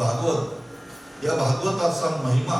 भागवत या भागवताचा महिमा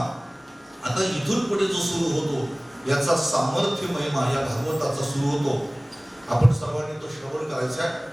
आता इथून पुढे जो सुरू होतो याचा सामर्थ्य महिमा या भागवताचा सुरू होतो. आपण सर्वांनी तो श्रवण करायचा आहे.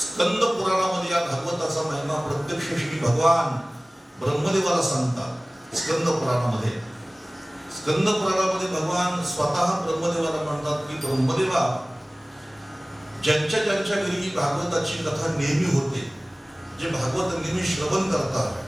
स्कंद पुराणामध्ये या भागवताचा महिमा प्रत्यक्ष श्री भगवान ब्रह्मदेवाला सांगतात स्कंद पुराणामध्ये. स्कंद पुराणामध्ये भगवान स्वतः ब्रह्मदेवाला म्हणतात की ब्रह्मदेवा ज्यांच्या ज्यांच्या घरी ही भागवताची कथा नेहमी होते जे भागवत नेहमी श्रवण करतात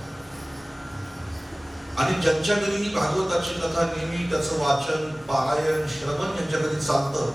आणि ज्यांच्या घरी ही भागवताची कथा नेहमी त्याचं वाचन पारायण श्रवण यांच्या घरी चालतं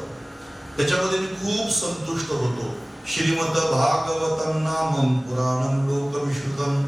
त्याच्यामध्ये मी खूप संतुष्ट होतो. श्रीमद भागवतम नामम पुराणम लोकविश्रुतम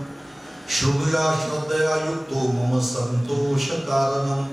श्रुणुया श्रद्धया युक्तो मम संतोष कारणम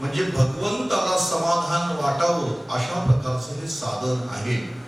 म्हणजे भगवंताला समाधान वाटावं अशा प्रकारचं हे साधन आहे.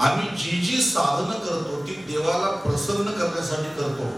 आम्ही जी जी साधनं करतो ती देवाला प्रसन्न करण्यासाठी करतो.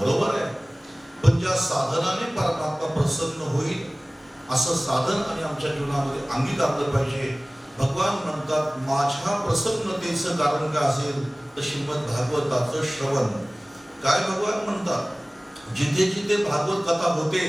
बरोबर आहे? पण ज्या साधनाने परमात्मा प्रसन्न होईल असं साधन आणि आमच्या जीवनामध्ये अंगीकारलं पाहिजे. भगवान म्हणतात माझ्या प्रसन्नतेचं कारण काय असेल तर श्रीमद भागवताचं श्रवण. काय भगवान म्हणतात? जिथे जिथे भागवत कथा होते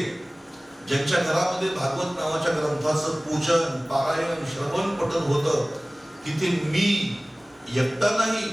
ज्यांच्या घरामध्ये भागवत नावाच्या ग्रंथाचं पूजन पारायण श्रवण पठन होतं तिथे मी एकटा नाही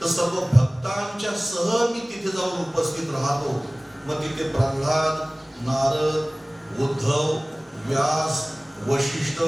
तर सर्व भक्तांच्या सह मी तिथे जाऊन उपस्थित राहतो. मग तिथे प्रल्हाद नारद उद्धव व्यास वशिष्ठ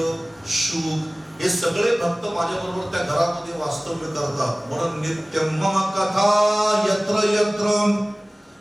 शुक हे सगळे भक्त माझ्याबरोबर त्या घरामध्ये वास्तव्य करतात. म्हणून नित्यम मम कथा यत्र यत्र.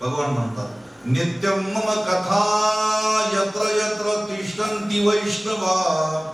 भगवान म्हणतात नित्यम मम कथा यत्र यत्र तिष्ठन्ति वैष्णवा.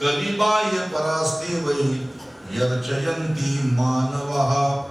कलिबाह्य परास्ते वै यर्चयन्ति मानवः.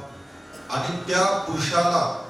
आणि त्या पुरुषाला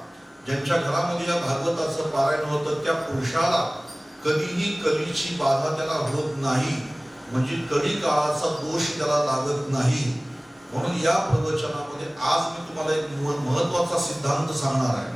ज्यांच्या घरामध्ये या भागवताचं पारायण होतं त्या पुरुषाला कधीही कलीची बाधा त्याला होत नाही. म्हणजे कली काळाचा दोष त्याला लागत नाही. म्हणून या प्रवचनामध्ये आज मी तुम्हाला एक महत्त्वाचा सिद्धांत सांगणार आहे.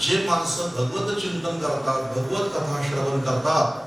जे माणसं भगवत चिंतन करतात भगवत कथा श्रवण करतात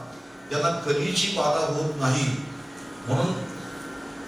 त्यांना कलीची बाधा होत नाही. म्हणून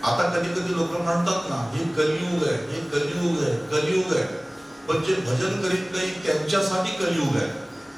आता कधी कधी लोक म्हणतात ना हे कलियुग आहे हे कलियुग आहे कलियुग आहे. पण जे भजन करीत नाही त्यांच्यासाठी कलियुग आहे.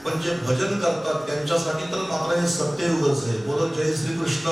पण जे भजन करतात त्यांच्यासाठी तर मात्र हे सत्ययुगच आहे. बोलो जय श्री कृष्ण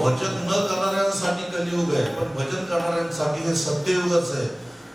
भजन न करणाऱ्यांसाठी कलियुग आहे पण भजन करणाऱ्यांसाठी हे सत्ययुगच आहे.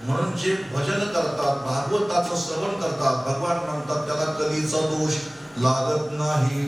म्हणून जे भजन करतात भागवताचं श्रवण करतात भगवान म्हणतात त्याला कलीचा दोष लागत नाही.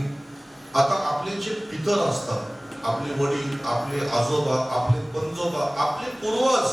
आता आपले जे पितर असतात आपले वडील आपले आजोबा आपले पंजोबा आपले पूर्वज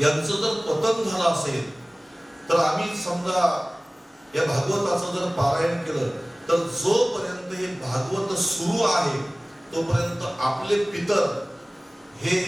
यांचं जर पतन झालं असेल तर आम्ही समजा या भागवताचं जर पारायण केलं तर जोपर्यंत हे भागवत सुरू आहे तोपर्यंत आपले पितर हे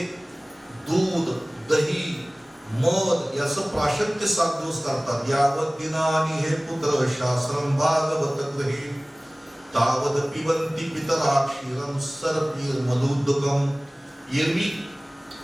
दूध दही मध याचं प्राशत्य सात दिवस करतात. यावत दिनानी हे पुत्र शास्त्रम भागवत ग्रही तावद पिबंती पितरा क्षीरम सरपीर मधुदकम एरवी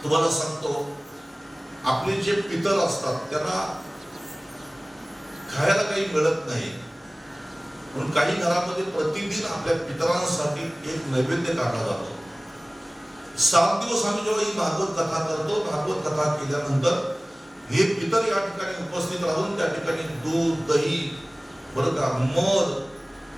तुम्हाला सांगतो आपले जे पितर असतात त्यांना खायला काही मिळत नाही. म्हणून काही घरामध्ये प्रतिदिन आपल्या पितरांसाठी एक नैवेद्य काढला जातो. सात दिवस आम्ही जेव्हा ही भागवत कथा करतो भागवत कथा केल्यानंतर हे पितर या ठिकाणी उपस्थित राहून त्या ठिकाणी दूध दही बरं का मध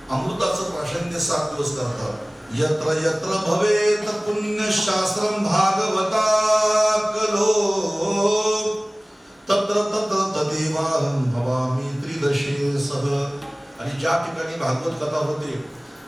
अमृताचं प्राशन्य सात दिवस करतात. यत्र यत्र भवेत पुण्य शास्त्रम भागवता कलो. तत्र भवामी त्रिदशे सह. आणि ज्या ठिकाणी भागवत कथा होते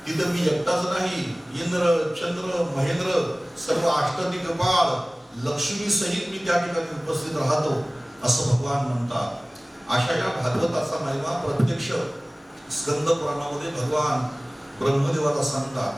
तिथं मी एकटाच नाही. इंद्र चंद्र महेंद्र सर्व अष्टदिग्पाळ लक्ष्मी सहित मी त्या ठिकाणी उपस्थित राहतो असं भगवान म्हणतात. अशा या भागवताचा महिमा प्रत्यक्ष स्कंद पुराणामध्ये भगवान ब्रह्मदेवाला सांगतात.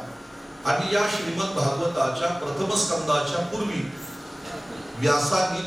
आणि या श्रीमद भागवताच्या प्रथम स्कंदाच्या पूर्वी व्यासांनी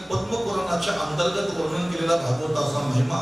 पद्मपुराणाच्या अंतर्गत वर्णन केलेला भागवताचा महिमा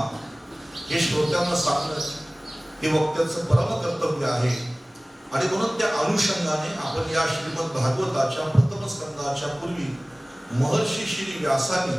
हे श्रोत्यांना सांगणं हे वक्त्याचं परम कर्तव्य आहे. आणि म्हणून त्या अनुषंगाने आपण या श्रीमद भागवताच्या प्रथम स्कंदाच्या पूर्वी महर्षी श्री व्यासाने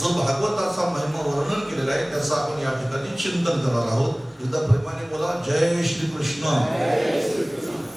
जो भागवताचा महिमा वर्णन केलेला आहे त्याचं आपण या ठिकाणी चिंतन करणार आहोत. एकदा प्रेमाने बोला जय श्री कृष्ण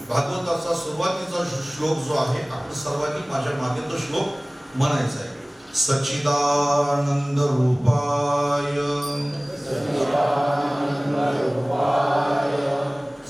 भागवताचा सुरुवातीचा श्लोक जो आहे आपण सर्वांनी माझ्या मागे तो श्लोक म्हणायचा आहे. सच्चिदानन्दरूपाय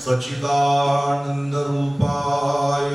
सच्चिदानन्दरूपाय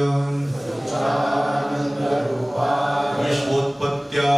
विश्वोत्पत्त्या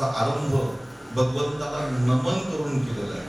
भागवताचा आरंभ भगवंताला नमन करून केलेला आहे.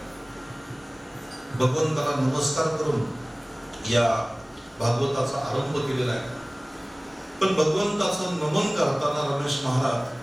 भगवंताला नमस्कार करून या भागवताचा आरंभ केलेला आहे. पण भगवंताचं नमन करताना रमेश महाराज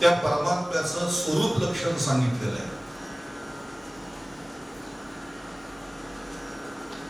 त्या परमात्म्याचं स्वरूप लक्षण सांगितलेलं आहे.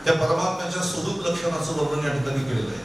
त्या परमात्म्याच्या स्वरूप लक्षणाचं वर्णन या ठिकाणी केलेलं आहे.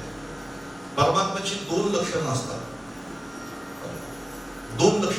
परमात्म्याची दोन लक्षणं असतात.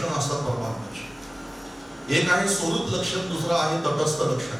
लक्षणं असतात परमात्म्याची. एक आहे स्वरूप लक्षण दुसरं आहे तटस्थ लक्षण.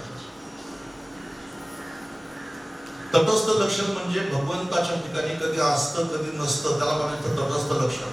तटस्थ लक्षण म्हणजे भगवंताच्या ठिकाणी कधी असतं कधी नसतं त्याला म्हणायचं तटस्थ लक्षण.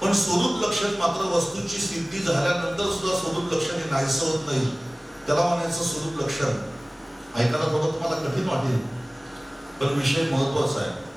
पण स्वरूप लक्षण मात्र वस्तूची सिद्धी झाल्यानंतर सुद्धा स्वरूप लक्षण हे नाहीसं होत नाही. त्याला म्हणायचं स्वरूप लक्षण. ऐकायला थोडं तुम्हाला कठीण वाटेल पण विषय महत्त्वाचा आहे.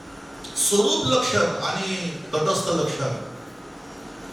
स्वरूप लक्षण आणि तटस्थ लक्षण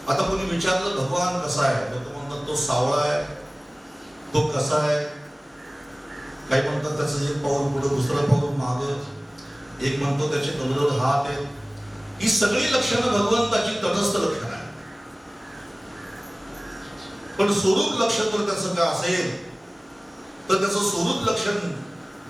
आता कोणी विचारलं भगवान कसा आहे? तर तो म्हणतात तो सावळा आहे. तो कसा आहे? काही म्हणतात त्याचं एक पाऊल पुढं दुसरं पाऊल माग. एक म्हणतो त्याचे कमजोर हात आहेत. ही सगळी लक्षणं भगवंताची तटस्थ लक्षण आहे पण स्वरूप लक्षण जर त्याचं काय असेल तर त्याचं स्वरूप लक्षण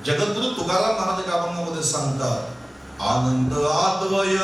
जगद्गुरु तुकाराम महाराज कामांमध्ये सांगतात आनंद आद्वय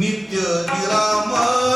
नित्य निरामय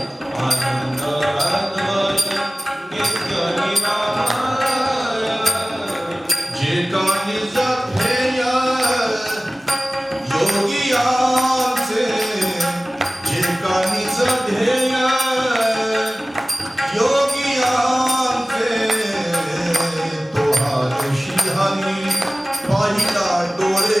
ਬਾਹੀ ਦਾ ਡੋਲੇ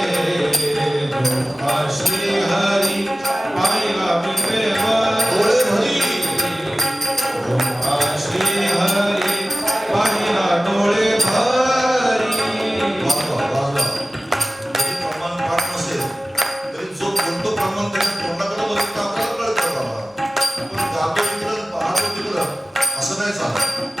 तिकडं, असं नाही चालत.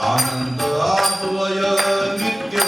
आनंद आद्वय नित्य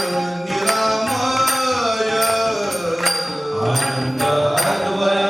निरामय. आनंद अद्वय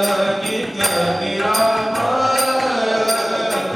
नित्य निरामय.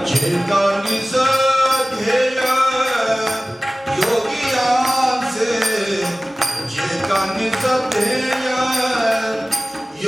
जे कानीच ध्येय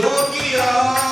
योगियांचे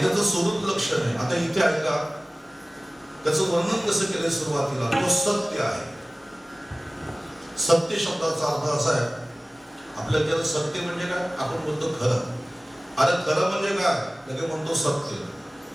हे त्याचं स्वरूप लक्षण आहे. आता इथे ऐका त्याचं वर्णन कसं केलंय सुरुवातीला? तो सत्य आहे. सत्य शब्दाचा अर्थ असा आहे. आपल्या त्याला सत्य म्हणजे काय? आपण बोलतो खरं. अरे खरं म्हणजे काय? लगे म्हणतो सत्य.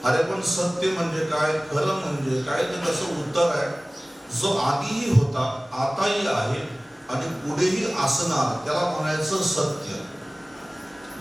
अरे पण सत्य म्हणजे काय? खरं म्हणजे काय? तर त्याचं उत्तर आहे जो आधीही होता आताही आहे आणि पुढेही असणार त्याला म्हणायचं सत्य.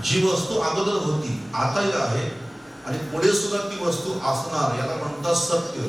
जी वस्तू अगोदर होती आताही आहे आणि पुढे सुद्धा ती वस्तू असणार याला म्हणतात सत्य.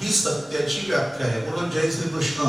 ही सत्याची व्याख्या आहे. म्हणून जय श्री कृष्ण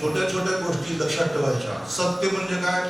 छोट्या छोट्या गोष्टी लक्षात ठेवायच्या. सत्य म्हणजे काय?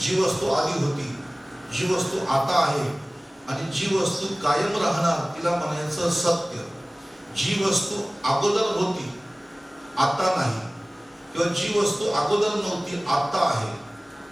जी वस्तू आधी होती जी वस्तू आता आहे आणि जी वस्तू कायम राहणार तिला म्हणायचं सत्य. जी वस्तू अगोदर होती आता नाही. किंवा जी वस्तू अगोदर नव्हती आता आहे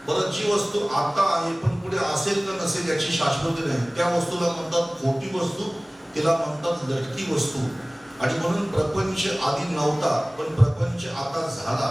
बरं जी वस्तू आता आहे पण पुढे असेल का नसेल याची शाश्वती नाही. त्या वस्तूला म्हणतात खोटी वस्तू तिला म्हणतात लटकी वस्तू. आणि म्हणून प्रपंच आधी नव्हता पण प्रपंच आता झाला.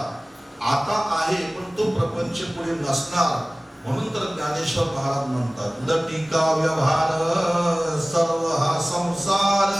आता आहे पण तो प्रपंच पुढे नसणार. म्हणून तर ज्ञानेश्वर महाराज म्हणतात लटिका व्यवहार सर्व हा संसार.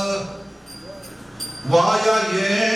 वाया ये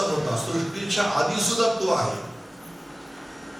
सुद्धा होता. सृष्टीच्या आधी सुद्धा तो आहे.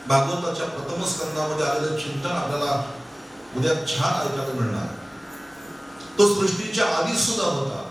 भागवताच्या प्रथम स्कंदामध्ये आलेलं चिंतन आपल्याला उद्या छान ऐकायला मिळणार. तो सृष्टीच्या आधी सुद्धा होता.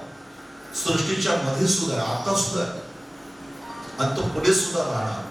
सृष्टीच्या मध्ये सुद्धा आता सुद्धा आणि तो पुढे सुद्धा राहणार.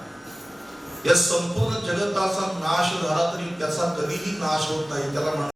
या संपूर्ण जगताचा नाश झाला तरी त्याचा कधीही नाश होत नाही. त्याला म्हणतात